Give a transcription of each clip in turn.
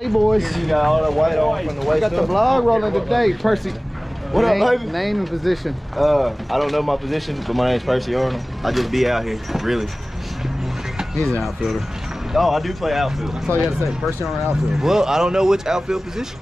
Hey boys, You got all the white on from the we waist got the up. vlog rolling today. Percy, What up, name, baby? Name and position. Uh, I don't know my position, but my name's Percy Arnold. I just be out here, really. He's an outfielder. Oh, I do play outfield. That's all you got to say. Percy on an outfield. Well, I don't know which outfield position.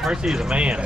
Percy is a man.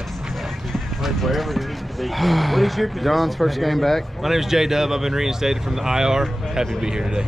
Wherever you need to be. What is your? John's first game back. My name is J Dub. I've been reinstated from the IR. Happy to be here today.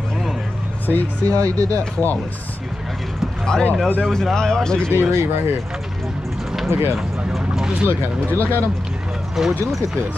See, see how you did that? Flawless. I didn't know there was an IR Look at D. Reed right here. Look at him. Just look at him. Would you look at him? Or would you look at this?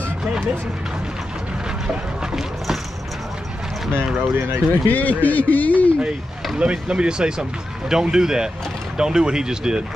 Man rode in. Hey, hey, let me let me just say something. Don't do that. Don't do what he just did.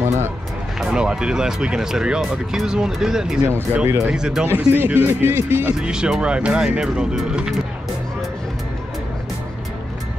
Why not? I don't know. I did it last week, and I said, "Are y'all are the Q's the one that do that?" And he He said, almost got "Don't-" beat up. He said, "Don't let me see you do that again." I said, "You show right, man. I ain't never gonna do it."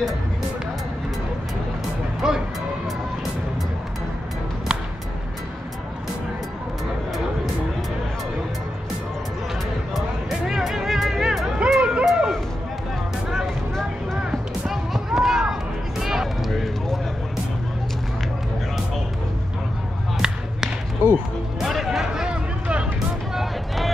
Ooh.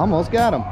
Almost got him.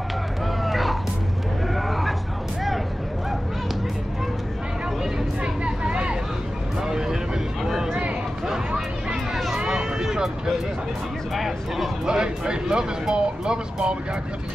Hey, love is ball, love is ball, the guy cut the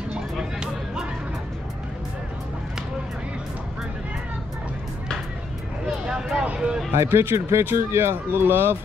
Hey, picture to picture. Yeah, a little love.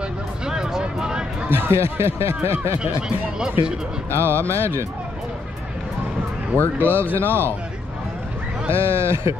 I didn't think that was hit that hard. Never love his oh, I imagine. Work gloves and all. Uh, Wait.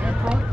In front.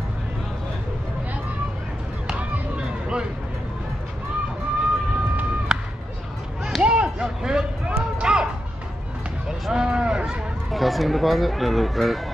Play. One. Got hit. Out. Nice. calcium deposit? Yeah, look, right.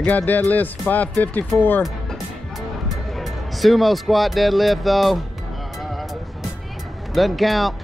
That guy deadlifts 554. Sumo squat deadlift though. Doesn't count.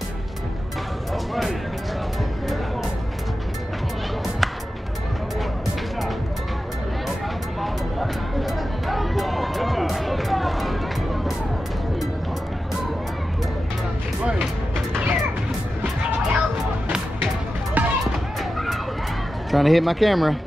Trying to hit my camera.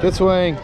Good swing.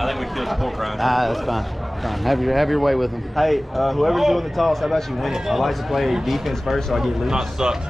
I think we killed the pork rind. Ah, that's fine. Fine. Have your have your way with him. Hey, uh, whoever's doing the toss, how about you win it? I like to play defense first, so I get loose. Not sucks.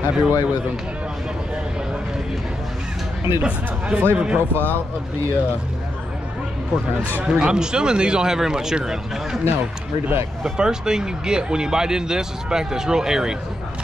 Have your way with him. I need a flavor profile of the uh, pork rinds. Here we go. I'm assuming these don't have very much sugar in them. no, read it back. The first thing you get when you bite into this is the fact that it's real airy.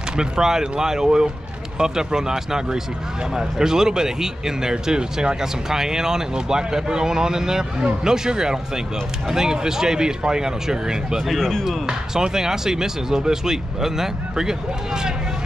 It's been fried in light oil, puffed up real nice, not greasy. I There's a little bit of heat in there too. It's like got some cayenne on it, a little black pepper going on in there. No sugar, I don't think though. I think if it's JB, it's probably got no sugar in it. But it's the only thing I see missing is a little bit of sweet. Other than that, pretty good.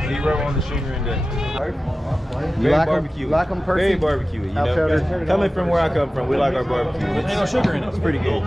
Zero on the sugar index. You Very like 'em- barbecue. like 'em, Percy? Very barbecue. You know, Outfielder? coming from where I come from, we like our barbecue. Ain't no sugar in it. It's pretty good.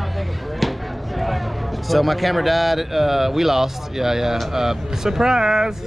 So my camera died. Uh, we lost. Yeah, yeah. Uh, Surprise!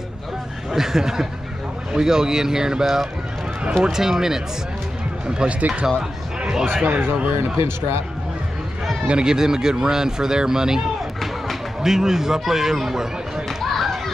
we go again here in about 14 minutes. Gonna play stick talk. Those fellas over there in the pinstripe. I'm gonna give them a good run for their money. D Reeves, I play everywhere.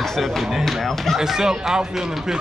Except the name out. Except outfield and pitcher.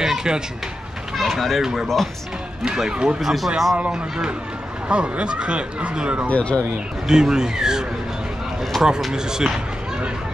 And catcher. That's not everywhere, boss. You play four positions. I positions. play all on the dirt. Oh, that's cut. Let's do that over. Yeah, try it again. D Reeves, Crawford, Mississippi.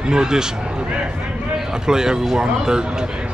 New edition. I play everywhere on the dirt.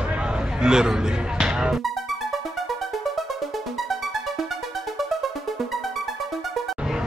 Literally.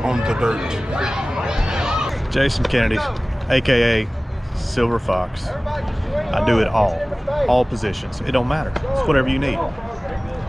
On the dirt. Jason Kennedy. aka Silver Fox. I do it all, all positions. It don't matter. It's whatever you need.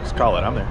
Just call it. I'm there.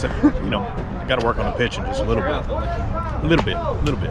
You know, got to work on the pitching just a little bit, a little bit, a little bit.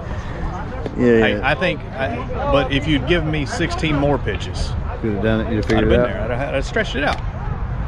Yeah, Hey, I think, I, but if you'd given me 16 more pitches, could have done it. You'd have I'd figured have it out. there. I'd have, I'd have stretched it out.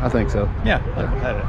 I think so. Yeah, I'd have had it.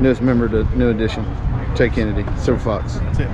Newest member to New Edition, Jay Kennedy, Silver Fox. That's it.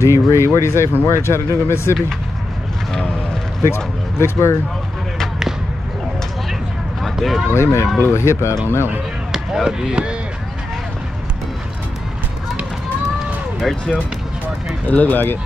D. Reed, where do you say from where? Chattanooga, Mississippi? Vicks, Vicksburg? Not there. Well, he may have blew a hip out on that one. That did. Hurt you? It looked like it.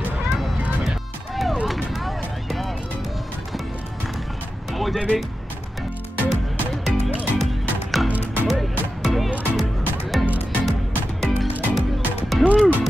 Boy, JV. Attaboy.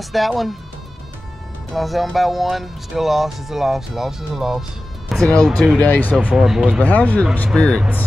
Lost that one. Lost that one by one. Still lost. It's a loss. Loss is a loss. It's an old two day so far, boys. But how's your spirits?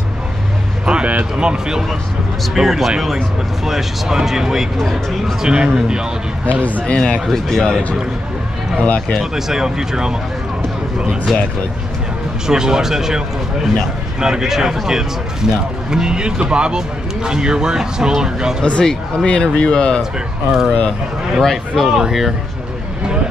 Pretty bad. I'm on the field. Spirit is willing, but the flesh is spongy and weak. It's inaccurate theology. That is inaccurate theology. I like That's what that. they say on Futurama. Exactly. You ever watch that show? No. Not a good show for kids. No. When you use the Bible in your words, it's no longer God's Let's see. Let me interview uh, our uh, right fielder here,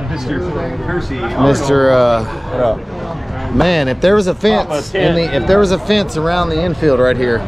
Mr. Percy. Mr. Uh, man, if there was a fence in the, if there was a fence around the infield right here,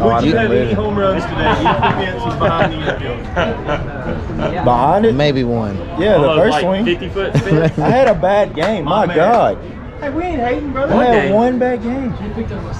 Would you have any home runs today? You fence is behind the infield. Behind it? maybe one. Yeah, the first swing. 50 foot I had a bad game. My, man. God. Hey, we ain't hating, brother. I had game. one bad game.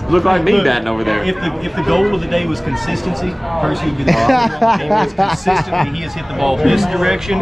Look like me Look, batting over there. If the if the goal of the day was consistency, Percy would be the ball. He consistently he has hit the ball this direction,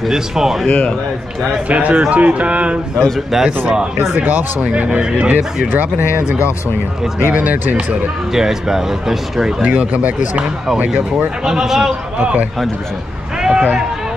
this far. Yeah. Catcher two times. Those are, that's it's, a lot. It's the golf swing. man. You're, you're, dip, you're dropping hands and golf swinging. It's Even their team said it. Yeah, it's bad. They're straight. You gonna come back this game? Oh, Make up for it? 100%. Okay. 100%. Okay.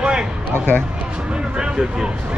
Okay.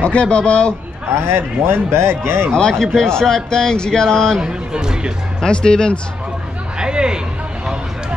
Okay, Bobo. I had one bad game. I like My your God. pinstripe things you got on. Hi, Stevens. Hey.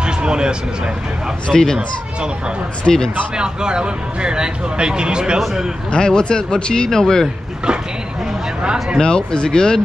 Just one S in his name. It's Stevens. front. It's on the front. Stevens. Caught me off guard. I wasn't prepared. I ain't told her. Hey, can you spell it? Hey, what's that? What you eating over there? Candy. And rice. No, is it good?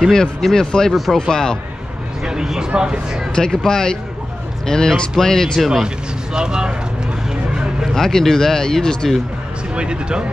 Give me a give me a flavor profile. You got any yeast pockets? Take a bite and then explain it to me. Slow mo. I can do that. You just do. See the way he did the tongue?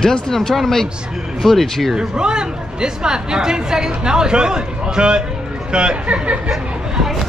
Dustin, I'm trying to make footage here. You're here. ruined. This is my 15 seconds. Now it's Cut, ruined. cut, cut.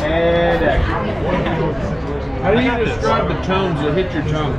And action. How do you describe the tones that hit your tongue?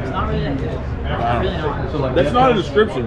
It's not really that good. Really not. That's not a description.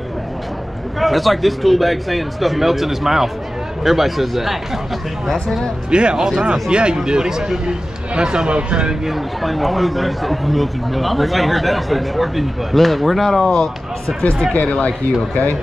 That's like this tool bag saying stuff melts in his mouth. Everybody says that. Did I say that? Yeah, all the time. Yeah, you did. Last time I was trying to get him to explain my food, man, he said, "It melts in your. Like, you heard that on Food Network, didn't you, bud? Look, we're not all sophisticated like you, okay?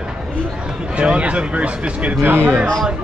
John does have a very sophisticated He mouth.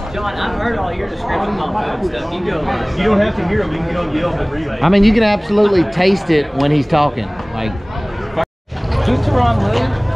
is. John, I've heard all your descriptions on food stuff. You do You don't have to hear him. You can get on Yelp and read I mean, you can absolutely taste it when he's talking. Like,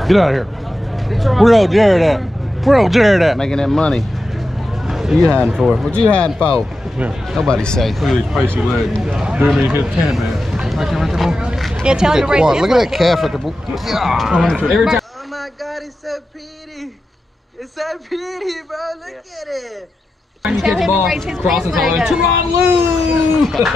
Get out of here. Where old Jared at? Where old Jared at? making that money. What you hiding for? What you hiding for? Nobody's safe. Look at these pacey legs. Doing me hit 10, man. Right there, right there, boy. Yeah, tell him to raise his look at that calf at the bo- Oh, let me check. Every time. Oh my god, it's so pretty. It's so pretty, bro. Look at it. Tell him to raise his pants leg up.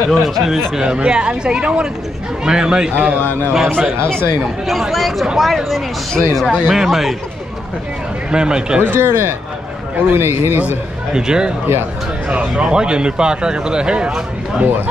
You don't see these guys, man. Yeah, I'm saying you don't want to. Man made. Oh, I know. I've seen, I've seen them. His legs are wider than his shoes right man made. Man made. Where's Jared at? What do we need? He needs a, New Jared? yeah, Why you get a new firecracker for that hair? boy.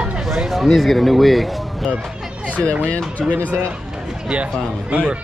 He needs to get a new wig. Uh, did you see that win? Did you witness that? Yeah. Finally. We were.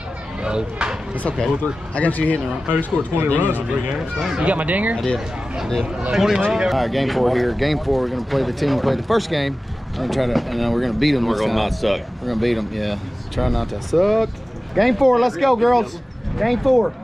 It's okay. Three. I got you hitting it wrong. Oh, he scored 20 runs in three games. You got my dinger? I did. I did. 20 runs? All right, game four here. Game four, we're gonna play the team who played the first game. I'm gonna try to, and uh, we're gonna beat them. We're gonna not suck. We're gonna beat them. Yeah. Try not to suck. Game four. Let's go, girls. Game four.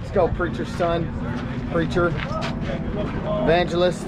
Let's go, preacher son. Preacher. evangelist,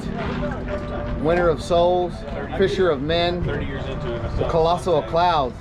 winner of souls, fisher of men, 30 years into it. the colossal of clouds.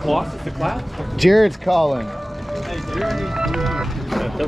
Colossus the Cloud? Jared's calling. Tell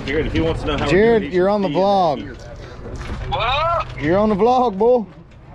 Jared if he wants to know how Jared, you're on the vlog. You're on the vlog, boy.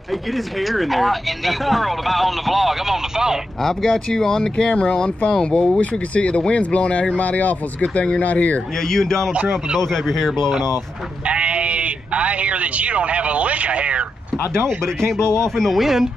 Hey, get his hair in there. How in the world am I on the vlog? I'm on the phone. I've got you on the camera on phone. Boy, we wish we could see you. The wind's blowing out here mighty awful. It's a good thing you're not here. Yeah, you and Donald Trump would both have your hair blowing off. Hey, I hear that you don't have a lick of hair. I don't, but it can't blow off in the wind.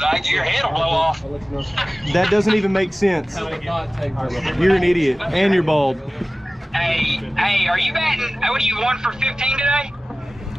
Like your head'll blow off. That doesn't even make sense. You're an idiot, and you're bald. Hey, hey, are you batting? What are you one for 15 today?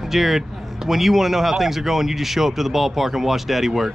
Jared, when you want to know how things are going, you just show up to the ballpark and watch Daddy work.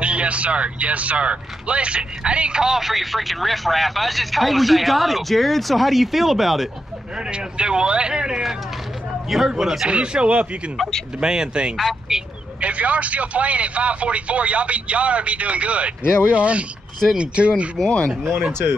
Yes, sir. Yes, sir. Listen, I didn't call for your freaking riffraff. I was just calling. Hey, well, to say you got hello. it, Jared. So how do you feel about it? There it is. Do what? There it is. You heard what I said. When you show up, you can demand things. Hey, if y'all are still playing at 544, y'all be y'all ought to be doing good. Yeah, we are. Sitting two and one. One and two.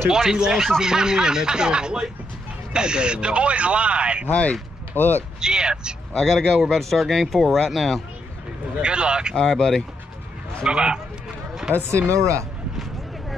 Two, One two and losses and one win. That's good. The boys lying. Hey, look, Yes. I gotta go. We're about to start game four right now. Good luck. All right, buddy. Bye bye. That's Simura.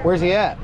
Where's he at?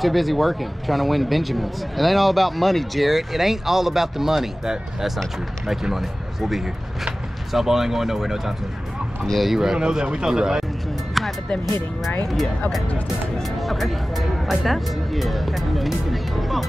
Too busy working, trying to win Benjamins. It ain't all about money, Jared. It ain't all about the money. That that's not true. Make your money. We'll be here. Softball ain't going nowhere no time soon. Yeah, you're right. don't know that. We thought You that right. Right, but them hitting, right? Yeah. Okay. Okay. Like that? Yeah. You know, you can, you can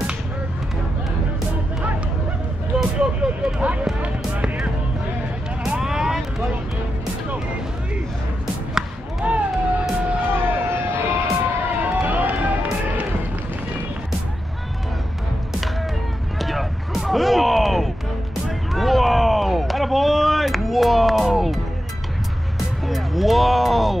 Whoa!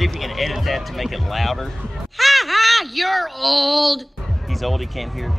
See if you can edit that to make it louder. Ha ha, you're old. He's old. He can't hear.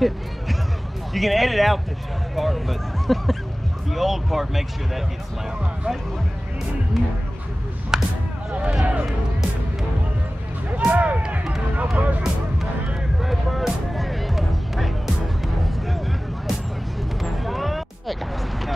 you can edit out the part, but the old part, make sure that gets loud.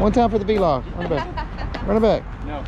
One time for the vlog. Run it back. Run it back. No,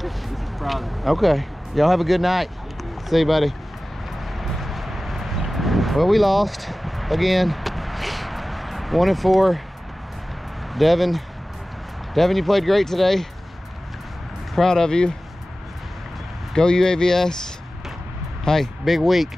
this is private. Okay. Y'all have a good night. See you, buddy. Well, we lost again. One and four. Devin. Devin, you played great today. Proud of you. Go UAVS. Hey, big week.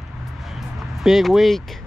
Big week.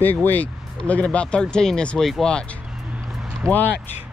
Big week. Looking about 13 this week. Watch. Watch.